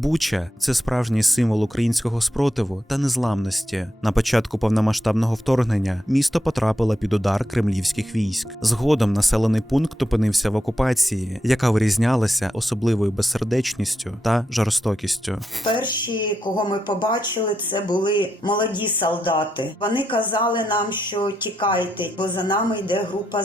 Буча це справжній символ українського спротиву та незламності. На початку повномасштабного вторгнення місто потрапило під удар кремлівських військ. Згодом населений пункт опинився в окупації, яка вирізнялася особливою безсердечністю та жорстокістю. Перші, кого ми побачили, це були молоді солдати. Вони казали нам, що тікайте, бо за нами йде група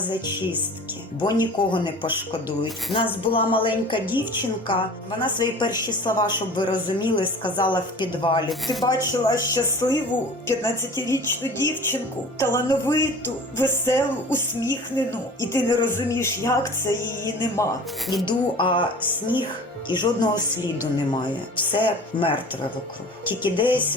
зачистки, бо нікого не пошкодують. У нас була маленька дівчинка. Вона свої перші слова, щоб ви розуміли, сказала в підвалі. Ти бачила щасливу 15-річну дівчинку, талановиту, веселу, усміхнену, і ти не розумієш, як це її нема. Іду, а сніг і жодного сліду немає. Все мертве вокруг. Тільки десь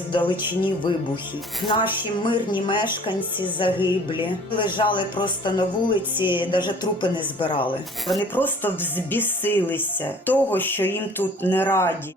в далечині вибухи. Наші мирні мешканці загиблі, лежали просто на вулиці, навіть трупи не збирали. Вони просто взбісилися того, що їм тут не раді.